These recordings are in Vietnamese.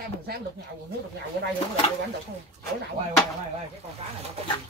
sáng sáng được nhậu nước được nhậu ở đây cũng được bánh được không ở nào quay quay quay quay cái con cá này nó có gì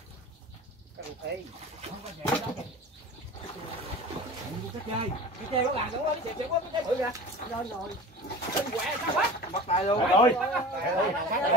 cái đồ phê không có nhẹ đâu cái chơi cái chơi nó làm đúng không cái chơi quá cái chơi bự ra rồi rồi Tinh quẹ sao quá bắt tay luôn rồi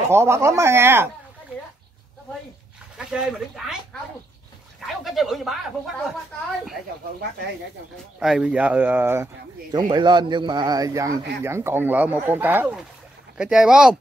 khó bắt lắm á nghe cái cá chơi mà đứng cãi không cãi con cá chơi bự gì bá là phương bắt thôi để cho phương bắt đi để cho phương bắt đây bây giờ gì chuẩn bị lên nhưng mà dần thì vẫn còn lỡ một con cá. Cá chê phải không?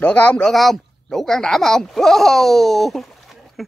Được không? Được không? Đủ can đảm không? Wow.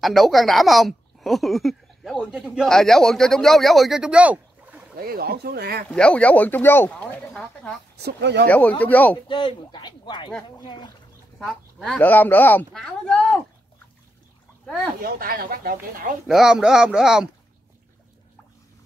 anh đủ can đảm không? Giả quần cho chung vô. À, giả quần cho chung vô giả quần cho chung vô. Lấy cái gỗ xuống nè. Giả giả quần chung vô. Thật xúc nó vô. Giả quần chung vô được không được không? Nào nó vô. Nó vô tay nào bắt đầu chịu nổi được không được không được không?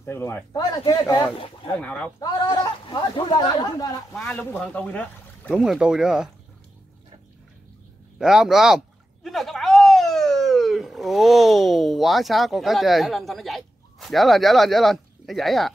Tiêu luôn rồi tới là kia kìa. Đất nào đâu? Đó đó đó. Đó xuống ra lại xuống ra lại. Má lúng hơn tôi nữa. Đúng rồi tôi nữa hả? Được không được không? Dính rồi các bạn ơi. Ồ quá xá con cá chê. Để lên nó dậy? Dở lên dở lên dở lên. Nó dãy à.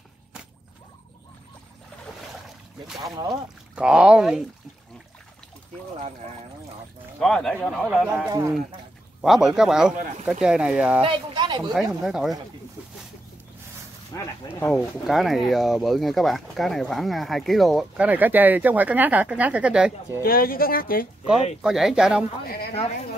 Vẫn còn nữa. Còn chiếu lên nè nó ngọt nè. Có để cho nổi lên à. Ừ. quá bự các bạn ơi cá chê này à, đây con cá này không thấy không thấy thôi má đặt lên Ồ, con cá này bự nha các bạn. Cá này khoảng à, 2 kg. Cá này cá chê chứ không phải cá ngát hả? Cá ngát hay cá chê? chơi với có ngắt gì Có có dãy trên không?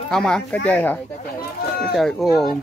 Không hả? Cá chê hả? Cá chê. Ồ,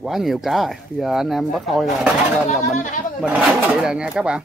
quá nhiều cá rồi. Bây giờ anh em bắt thôi là lên là mình mình vậy là nghe các bạn.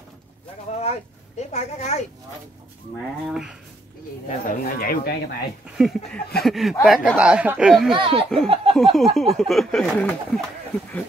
Ơi tiếp tay các ơi má tượng lại dãy một cái cái tay Tát cái tay.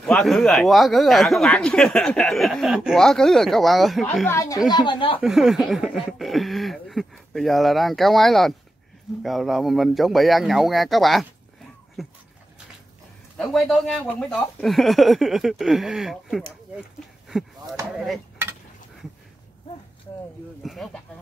quá khứ rồi Quá khứ rồi. chào các bạn Quá khứ rồi các bạn ơi. Bây giờ là đang kéo máy lên. Rồi, rồi mình chuẩn bị ăn nhậu nha các bạn. đừng quay tôi ngang quần mới tốt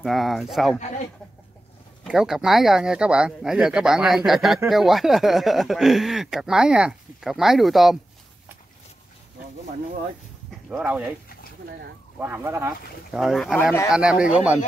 À, xong. Kéo cặp máy ra nha các bạn. Nãy giờ các bạn đang cạc cạc kéo quá. Cặp máy nha. Cặp máy đuôi tôm. Còn của mình luôn ơi rửa đâu vậy? Qua hầm đó đó hả? Rồi anh em anh em đi của mình.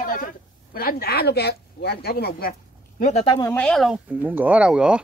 Mình đánh đã luôn kìa. Qua chỗ cái mùng kìa. Nước tao tao mà mé luôn. Muốn rửa đâu rửa?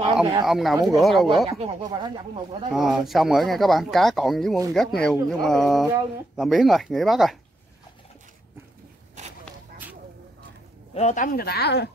Ông ông nào muốn rửa đâu rửa? à, xong rồi nha các bạn. Cá còn dưới mương rất nhiều nhưng mà làm biến rồi nghỉ bắt rồi Rồi tắm cho đã.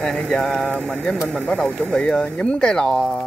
Đây, hiện giờ mình với mình mình bắt đầu chuẩn bị ờ, nhúm cái lò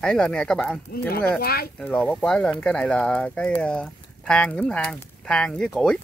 ấy lên nha các bạn. Nhúm cái lò bốc quái. lên. Cái này là cái ờ, than nhúm than. Than với củi.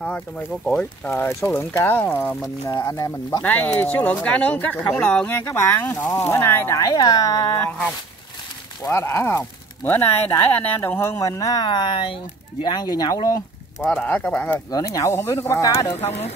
Đó, trong đây có củi. Rồi số lượng cá mà mình ờ, anh em mình bắt đây ờ, số lượng cá nướng cắt khổng lồ nha các bạn. Đó. bữa nay đãi à, ngon không quá đã không? Bữa nay đãi anh em đồng hương mình á vừa ăn vừa nhậu luôn. Quá đã các bạn ơi. Rồi nó nhậu không biết nó có bắt À. cá được không nữa.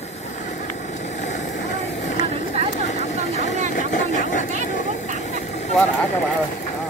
Quá đã các bạn ơi. Đó.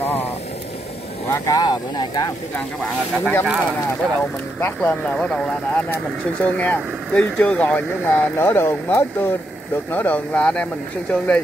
Đó. qua cá rồi bữa nay cá một sức ăn các bạn ơi cá cá là, bắt đầu mình bắt lên là bắt đầu là, là anh em mình sương sương nha đi chưa rồi nhưng mà nửa đường mới đưa được nửa đường là anh em mình sương sương đi.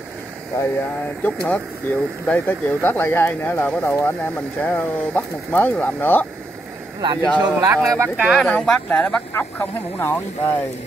Rồi à, chút nữa chiều đây tới chiều tắt lại gai nữa là bắt đầu anh em mình sẽ bắt một mớ làm nữa. Làm giờ, xương lát nó bắt cá nó không bắt để nó bắt ốc không thấy mũ nồi. Đây.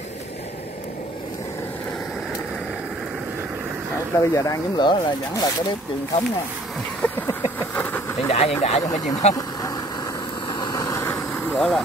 Bây giờ đang nhóm lửa là vẫn là cái bếp truyền thống nha. Hiện đại hiện đại chứ không phải truyền thống. Lửa là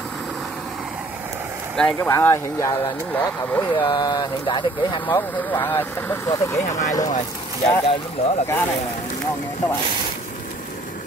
đây các bạn ơi hiện giờ là nhóm lửa thời buổi ờ, hiện đại thế kỷ 21 thôi các bạn ơi sắp bước qua thế kỷ 22 luôn rồi. Giờ Cá- chơi nhóm lửa là cá này. Là ngon nha các bạn.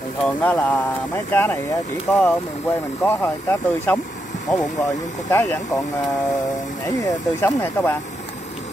Thường thường á là mấy cá này chỉ có ở miền quê mình có thôi cá tươi sống. Mổ bụng rồi nhưng con cá vẫn còn ờ, nhảy tươi sống nè các bạn.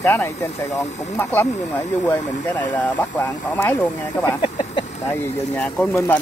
Cá này trên Sài Gòn cũng mắc lắm nhưng mà ở dưới quê mình cái này là bắt là ăn thoải mái luôn nha các bạn. Tại vì vườn nhà của Minh mình.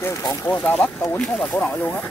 Chứ còn của người ta bắt tao quýnh thấy bà của nội luôn á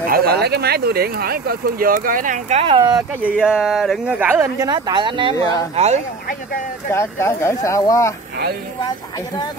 Đây, Ờ, các bà bạn. lấy cái máy tôi điện hỏi coi Phương vừa coi nó ăn cá ờ, cái gì ờ, đừng gỡ lên cho nó tờ anh em à? Ừ. cá cá gửi sao quá Ừ.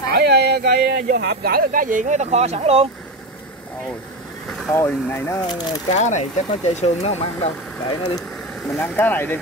Hỏi ờ, coi vô hộp gỡ cái gì người ta kho sẵn luôn. thôi thôi này nó cá này chắc nó chơi xương nó không ăn đâu để nó đi mình ăn cá này đi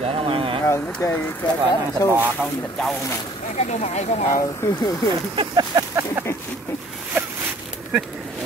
để không ăn hả? ờ nó chơi Các cá, cá bạn thịt bò không thịt trâu không à. cái vô mày không à ờ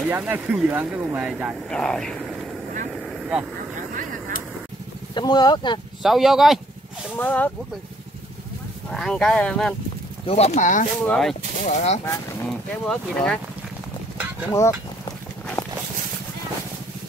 Vừa ăn cái con mề trời. rồi chấm muối ớt nha Sâu vô coi. chấm muối ớt ăn cái mấy anh chưa bấm mà chấm muối ớt Rồi. đúng rồi hả Ừ. chấm muối ớt gì nè nha Cảm ơn.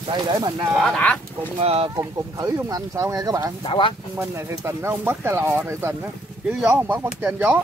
Đây để mình à, Quá đã. cùng à, cùng cùng thử với ông anh sao nghe các bạn. Đã quá. Ông Minh này thì tình nó không bắt cái lò thì tình á. Chứ gió không bắt bắt trên gió.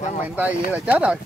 Sang miền Tây vậy là chết rồi.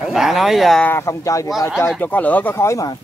Mẹ nói à, không chơi thì thôi đã chơi cho có lửa có khói mà.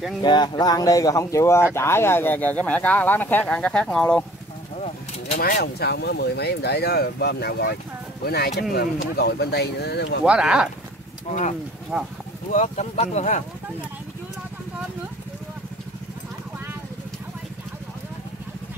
Chăn Kìa, nó ăn đi rồi không chịu à, trả ra kìa, kìa, cái mẹ cá lá nó khác ăn cái khác ngon luôn. cái máy ông sao mới mười mấy để đó bơm nào rồi bữa nay chắc là không rồi bên đây nữa. Quá đã. Ừ. muối ớt chấm bắt luôn ha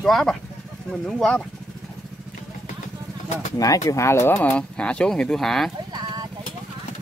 Quá bà. Mình nướng quá bà. Nãy kêu hạ lửa mà, hạ xuống thì tôi hạ.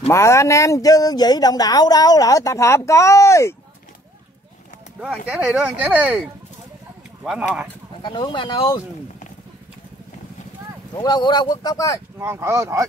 Mà anh em chứ vị đồng đạo đâu, lại tập hợp coi. Đứa ăn chén đi, đứa ăn chén đi. Quá ngon à. ăn cá nướng mấy anh ơi rượu đâu rượu đâu quất cốc ơi Ngon thổi ơi thổi.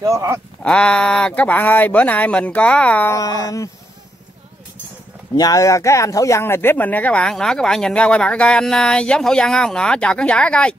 Chưa thổi. À, các bạn ơi, bữa nay mình có à, nhờ cái anh thổ văn này tiếp mình nha các bạn. Đó, các bạn nhìn ra quay mặt coi anh à, giống thổ văn không? Đó, chào khán giả coi.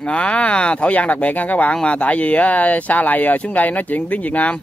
Đó, thổ văn đặc biệt nha các bạn mà tại vì á, xa lầy rồi xuống đây nói chuyện tiếng Việt Nam.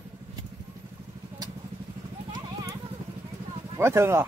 Quá thương rồi.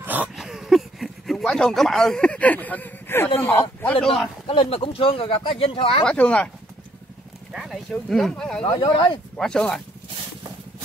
Thương quá thương các bạn ơi. cá linh mà cá linh mà cá linh mà cũng xương rồi gặp cá dinh sao áo Quá thương rồi. cá này xương Ừ. rồi vô đấy quá sướng rồi.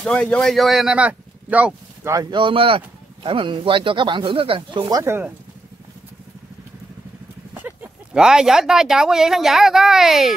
Vô đây vô đây vô đây anh em ơi. Vô. Rồi vô em ơi. Để mình quay cho các bạn thưởng thức coi. Sướng quá sướng rồi Rồi, giở tay chào quý vị khán giả coi.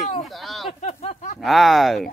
Rồi.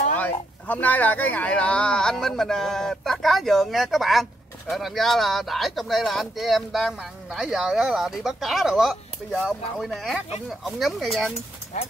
rồi hôm nay là cái ngày là anh Minh mình à, tác cá vườn nha các bạn. Rồi thành ra là đãi trong đây là anh chị em đang mặn nãy giờ đó là đi bắt cá rồi á. Bây giờ ông nội ác ông ông nhấm ngay gan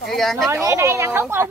ngay gan cái chỗ. ngay đây đang hút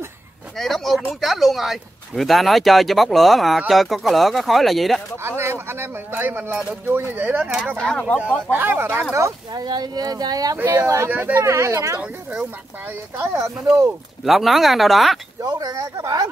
ngay đóng ung muốn chết luôn rồi. Người ta nói chơi cho bốc lửa mà chơi có có lửa có khói là gì đó. anh em anh em miền tây mình là được vui như vậy đó nha các bạn. bây giờ là cá là đang biết đi đi đi đâu chọn giới thiệu mặt bài cái anh Minh đu Lột nón ăn đầu đỏ. vô nè nghe các bạn.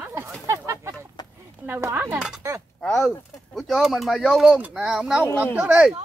Đầu đỏ kìa. Ừ buổi trưa mình mà vô luôn. Nè ông nấu làm trước đi.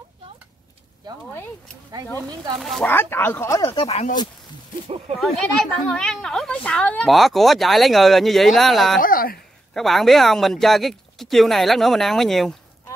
Ủi, đây thêm miếng cơm con. Quá trời khỏi rồi các bạn ơi đây mà ngồi ăn nổi mới sợ á Bỏ của chạy lấy người rồi như vậy đó là các bạn biết không mình chơi cái, cái chiêu này lát nữa mình ăn mới nhiều. Ừ.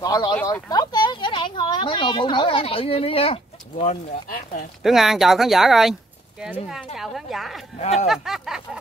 Rồi rồi rồi. Đốt cái kiểu đèn hồi không mấy ai người phụ nữ ăn tự nhiên đi nha. Quên ác rồi. Tướng An chào khán giả coi. Kìa đứng ăn chào khán giả. Ờ.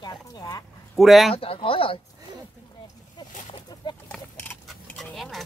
Chào khán giả cu đen. Trời khỏi rồi.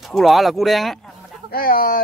Cu lọ là cu đen á cái ờ,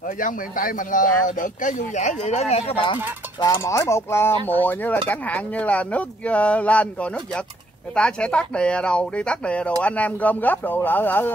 thời gian miền tây mình là được cái vui vẻ vậy đó nha các bạn. là mỗi một là mùa như là chẳng hạn như là nước ờ, lên rồi nước giật người ta sẽ tắt đè đầu đi tắt đè đồ anh em gom góp đồ ở ở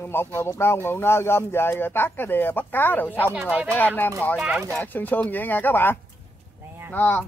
ờ, một người một đâu người nơi gom về rồi tắt cái đè bắt cá rồi xong rồi cái anh em ngồi nhậu nhẹt sương sương vậy nha các bạn. Nè nó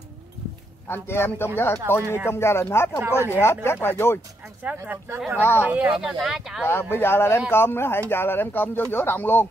anh chị em trong gia coi như trong gia đình hết không có gì hết rất là vui. Ăn sớt thịt đúng rồi cho ta trời và bây giờ là đem cơm nữa hiện giờ là đem cơm vô giữa đồng luôn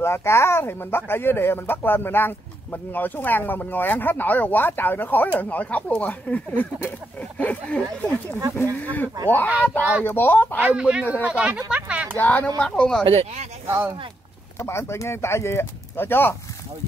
là cá thì mình bắt ở dưới đìa mình bắt lên mình ăn. Mình ngồi xuống ăn mà mình ngồi ăn hết nổi rồi quá trời nó khói rồi ngồi khóc luôn rồi quá trời rồi bó tay minh rồi ra mắt nè da nước mắt luôn rồi. Ờ. các bạn tự nhiên tại vì rồi chưa?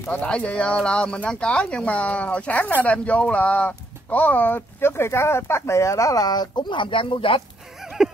Rồi tại vì ờ, là mình ăn cá nhưng mà hồi sáng ra đem vô là có ờ, trước khi cá tắt đè đó là cúng hàm răng con vịt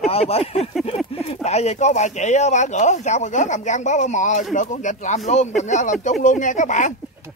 ờ bởi tại vì có bà chị á bà gỡ sao mà gỡ hàm răng bá bà mò được con vịt làm luôn ra làm chung luôn nha các bạn.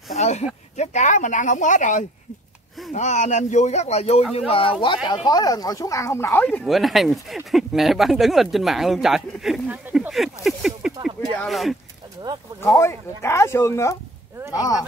Ờ, chứ cá mình ăn không hết rồi. Đó, anh em vui rất là vui nhưng mà quá trời khói rồi ngồi xuống ăn không nổi. Bữa nay nè bán đứng lên trên mạng luôn trời. Bây giờ là khói cá xương nữa. Đó.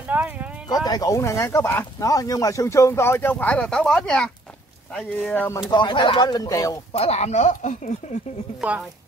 có chạy cụ này nghe các bạn. Đó nhưng mà sương sương thôi chứ không phải là tới bến nha tại vì ờ, mình còn phải làm. linh kiều phải làm nữa.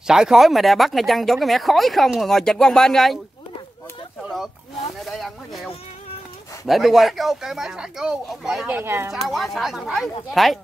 Sợ khói mà đè bắt ngay chăng cho cái mẹ khói không? Rồi ngồi chịch qua bên coi. Ngồi chết sao được? Ngay đây ăn nó nhiều. Để tôi quay. quá thì thấy thấy.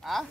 Hả?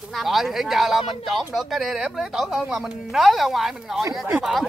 Chục năm. Rồi hiện giờ là mình chọn được cái địa điểm lý tưởng hơn là mình nới ra ngoài mình ngồi nha các bạn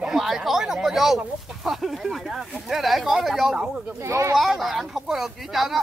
ở ngoài khói nó không có vô. Chứ để khói nó vô. vô quá là ăn không có được gì hết trơn á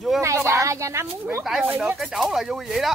vui không các bạn? này nhà năm muốn tại mình được cái chỗ là vui vậy đó.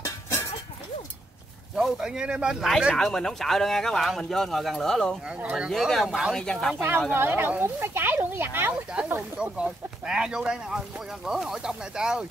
Vô tự nhiên đem bên nãy đi. sợ mình không sợ đâu nha các bạn mình vô ngồi gần lửa luôn. Mình với cái ông bạn đi. dân tộc Còn mình sao ngồi ngồi gần cái lửa đầu luôn. cúng nó cháy luôn cái giặt áo. cháy luôn cho ngồi. Nè vô đây nè ngồi gần lửa ngồi trong này cha ơi.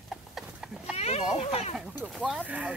Tôi ngủ này cũng được quá trời.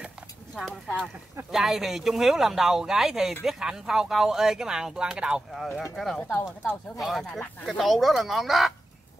Sao sao. Trai thì trung hiếu làm đầu gái thì tiết hạnh phao câu ê cái màn tôi ăn cái đầu. Ờ ăn cái đầu. Cái tô cái tô sữa hay cái, là lặt cái tô đó là ngon đó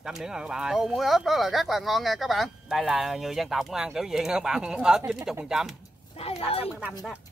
trăm miếng rồi các bạn ơi. Tô muối ớt đó là rất là ngon nha các bạn. Đây là người dân tộc cũng ăn kiểu gì các bạn? Ớt chín chục phần trăm.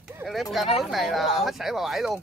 Cái clip cá nướng này là hết sảy bà bảy luôn.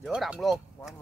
Giữa đồng luôn. Ngon.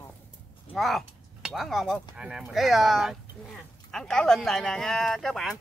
Không quá ngon không cái đây. ăn cá linh này nè nha các bạn.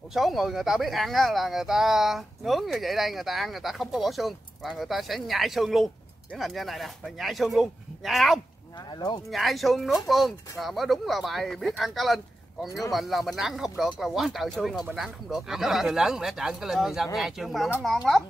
Một số người người ta biết ăn á là người ta nướng như vậy đây người ta ăn người ta không có bỏ xương. Và người ta sẽ nhai xương luôn. Điển hình như này nè là nhai xương luôn. Nhai không nhai luôn. Nhai xương nước luôn. Là mới đúng là bài biết ăn cá linh. Còn như mình là mình ăn không được là quá trời xương rồi mình ăn không được bạn. người lớn để trận cái linh thì sao? Ừ, nhai nhưng xương mà luôn. nó ngon lắm.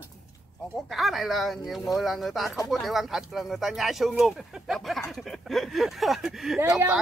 Còn có cá này là nhiều người là người ta không có chịu ăn thịt là người ta nhai xương luôn. Các bạn.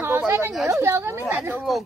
Của mình cái là nó nhảy nhiễu vô cái miếng nhai thịt. xương luôn.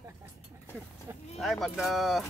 Đây mình uh,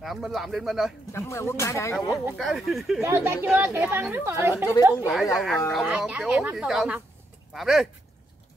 làm mình làm đi mình ơi. Quất cái đây. À, quất quất cái đi. Ta chưa kịp ăn nước rồi. mình có biết uống rượu đâu ăn không mà không chịu uống gì trơn. làm đi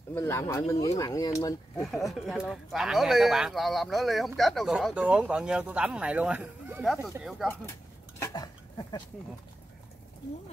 mình làm hồi mình nghĩ mặn nha anh minh. Làm Ăn nữa ly bạn. làm, làm nữa ly không chết đâu tôi, sợ. tôi uống còn nhiêu tôi tắm này luôn á. Chết tôi chịu cho.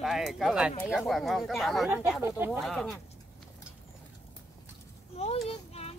Đây cá linh rất là ngon các bạn ơi.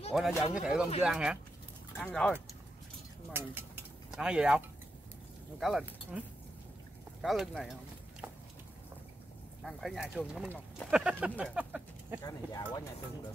ủa nãy giờ giới thiệu không chưa ăn hả? Ăn rồi. Mà ăn cái gì đâu ăn cá linh cá linh này không ăn phải nhai xương nó mới ngon đúng rồi. Cái này già quá nha xương được.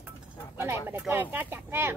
Cái này mà được cá, cá chặt ra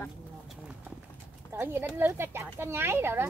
cỡ như đánh lưới cá chặt cá nhái rồi đó.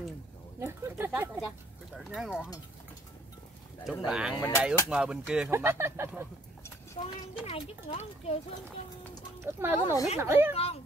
Ừ, rồi tự nhái ngon hơn. Đúng là ăn bên đây ước mơ bên kia không ta? Con ăn cái này chứ nó trừ xương chân con ước mơ cái mùa nước nổi á. con.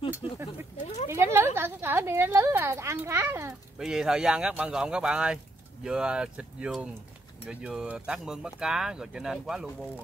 Đi đánh lưới cỡ cỡ đi đánh lưới là ăn khá à bởi vì thời gian rất bận rộn các bạn ơi vừa xịt giường rồi vừa tác mương bắt cá rồi cho nên quá lu bu.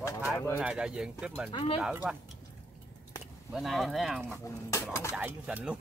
Có thái bữa nay đại diện tiếp mình đỡ quá. Bữa nay thấy không? Mặc quần lõn chạy vô sình luôn.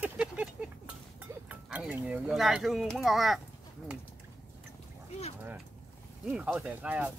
Ăn nhiều nhiều vô nhai xương mới ngon à. Thôi thiệt cái ơi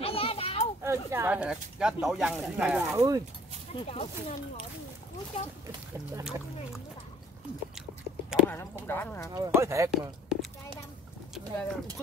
ai da đâu ừ cái trời. thiệt cái tổ văn là tiếng này à. anh chỗ này nó bảo chỗ này nó cũng đỏ thôi thiệt mà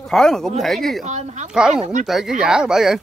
khói mà cũng thiệt chứ thôi mà không khói mà cũng thiệt chứ giả bởi vậy.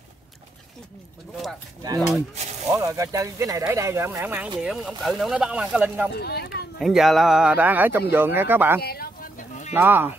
Dạ rồi. Ủa rồi, rồi chơi cái này để đây rồi ông này ông ăn cái gì ông, ông tự nữa nó bắt ông ăn cái linh không? Hiện giờ là đang ở trong vườn nha các bạn. Nó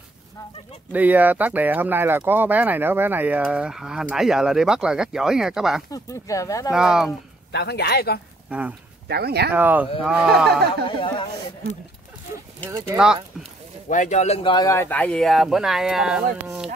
đi uh, tác đè hôm nay là có bé này nữa bé này uh, hồi nãy giờ là đi bắt là rất giỏi nha các bạn. Nó chào khán giả ơi con. À, chào khán giả. Ờ nó nó quay cho lưng coi coi tại vì à, bữa nay à,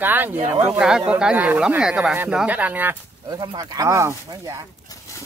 cá gì Có cá- có cá nhiều lắm nha các bạn. em Đó. chết anh nha. Ừ thăm bà Đó. cảm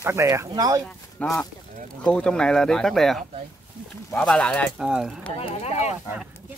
tác đè không nói. Nó khu trong này là đi tác đè bỏ ba lại đây. Ờ.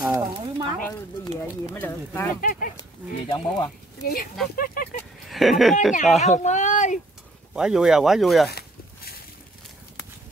Ờ. Gì trong bố à? Nhà ông ơi. Quá vui rồi quá vui rồi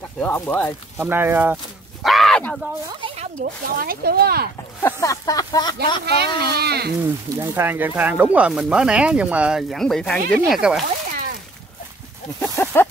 cắt sữa ông bữa ơi. À, hôm nay đó thấy không vuột rồi thấy chưa? Dân than nè. Ừ, gian thang gian thang. Đúng rồi mình mới né nhưng mà vẫn bị than dính nha các bạn.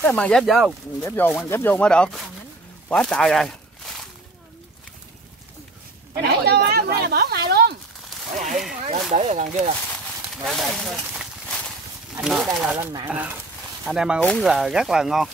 nè mang dép vô dép vô mang dép vô mới được. Quá trời rồi. Cái để vô á hay là bỏ ngoài luôn. Lên để là gần kia rồi anh biết đây là lên mạng hả? Anh em ăn uống là rất là ngon.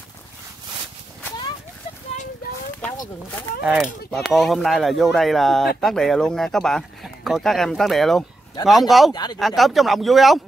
Cháu có gừng trắng Ê, bà cô hôm nay là vô đây là tác đè luôn nha các bạn. Coi các em tác đè luôn. Ngon không cô? Ăn cơm trong lòng vui không?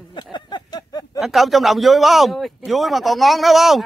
Ăn cơm trong lòng vui phải không? Vui. Mà còn ngon nữa phải không?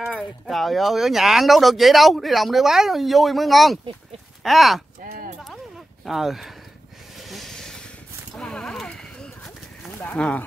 Trời ơi ở nhà ăn đâu được vậy đâu. Đi đồng đi bái vui mới ngon. À ờ à.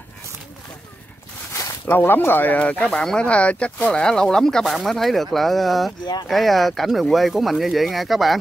lâu lắm rồi ờ, các bạn mới thấy, chắc có lẽ lâu lắm các bạn mới thấy được là ờ, cái ờ, cảnh miền quê của mình như vậy nha các bạn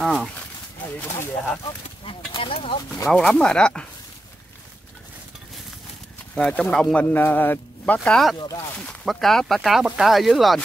à. lâu lắm rồi đó. Rồi trong đồng mình ờ, bắt cá bắt cá tá cá bắt cá ở dưới lên.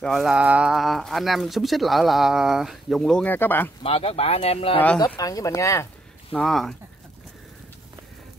Rồi là anh em súng xích lại là dùng luôn nha các bạn. Mời các bạn anh em lên youtube ăn với mình nha. Đó.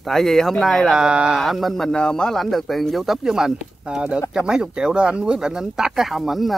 tại vì hôm nay là anh Minh mình mới lãnh được tiền youtube với mình. Là được trăm mấy chục triệu đó anh quyết định anh tắt cái hầm ảnh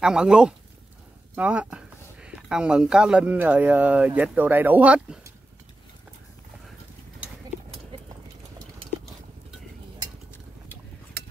ăn mừng luôn. Đó ăn mừng cá linh rồi ờ, vịt đồ đầy đủ hết.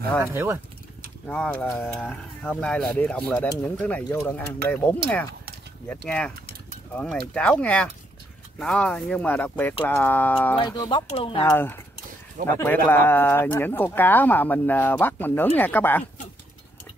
Rồi. Hiểu rồi. Nó là hôm nay là đi đồng là đem những thứ này vô đang ăn. Đây bún nha vịt nha còn này cháo nha. Nó nhưng mà đặc biệt là quay tôi bóc luôn nè. Ờ, đặc biệt là những con cá mà mình ờ, bắt mình nướng nha các bạn.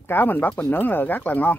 Cá mình bắt mình nướng là rất là ngon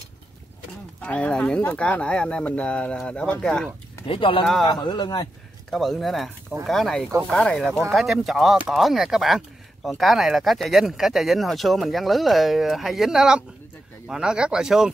đây là những con cá nãy anh em mình ờ, đã bắt ra. chỉ cho lưng cá bự lưng ơi. Cá bự nữa nè. Con cá này con cá này là con cá chấm trọ cỏ nha các bạn. Còn cá này là cá trà vinh. Cá trà vinh hồi xưa mình văn lưới là hay dính đó lắm. Mà nó rất là xương.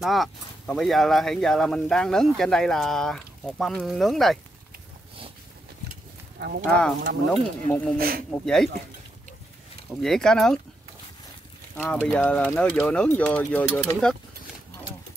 Nó còn bây giờ là hiện giờ là mình đang nướng trên đây là một mâm nướng đây. À, mình nướng. một một một, một dĩ một dĩ cá nướng. À, bây giờ là nó vừa nướng vừa vừa vừa thưởng thức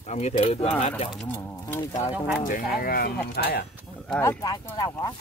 ông giới thiệu tôi À. ăn hết cho Ôi trời Không con phải. chuyện không thấy à? Hết lại tôi đâu có.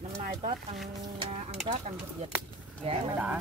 Năm nay tết ăn ăn tết ăn thịt vịt. Ghẻ mới đã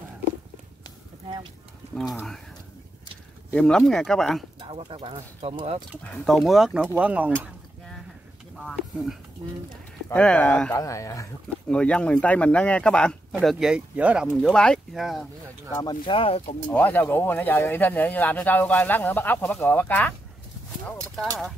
thịt heo. À. im lắm nha các bạn. Đã quá các bạn ơi tôm ớt. Tô muối ớt nữa quá ngon. Thịt thịt bò ừ. Cái này là- cỡ này à. người dân miền tây mình đã nghe các bạn. Nó được gì giữa đồng giữa bãi à, là mình sẽ cùng ủa sao rượu nãy giờ đi thinh vậy? Làm sao sao coi lát nữa bắt ốc hay bắt gò bắt cá? Nấu bắt cá hả?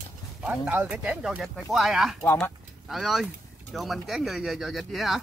Phải từ cái chén cho vịt này của ai hả? Của ông á. Trời ơi cho mình chén gì giờ vịt vậy hả?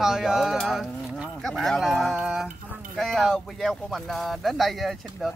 Thôi, là- các bạn là cái ờ, video của mình ờ, đến đây xin được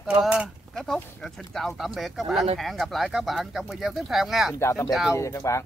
kết thúc. Xin chào tạm biệt các bạn. Hẹn gặp lại các bạn trong video tiếp theo nha. Xin chào tạm biệt các bạn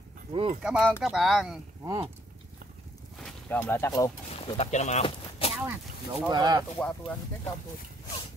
cảm ơn các bạn. Cho ông lại tắt luôn. Tôi tắt cho nó mau. Đâu nè Thôi, thôi, tôi qua tôi ăn chén cơm tôi.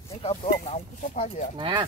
Chén cơm của ông nào cũng sắp phá về nè